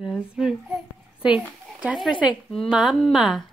Jasper. Say, Jasper, say, Mama.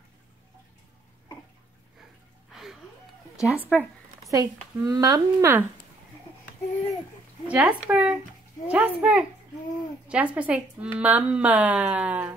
Jasper, say, Mama. Jasper, Jasper. Jasper, say, Mama.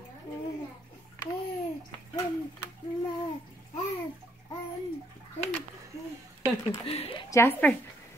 Jasper,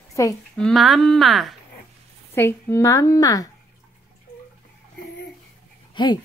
say, Mama. Say, Mama. Hey,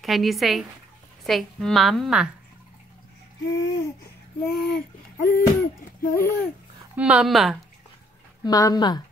can you say, say, Mama? Mama. Mama.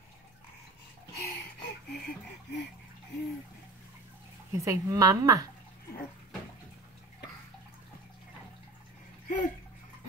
You say, Mama.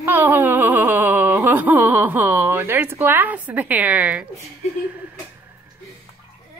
Oh, there's glass there.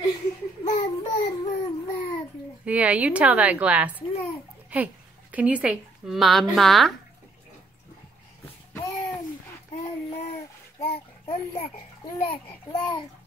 Yeah, you tell that glass. Hey, can you say mama?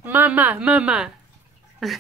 Mama, mama. Mama,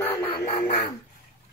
mama, mama.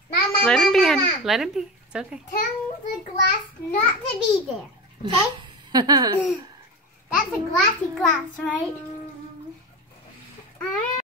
Mama, Let him be, honey. Let him be. It's okay. Tell the glass not to be there. Okay? That's a glassy glass, right?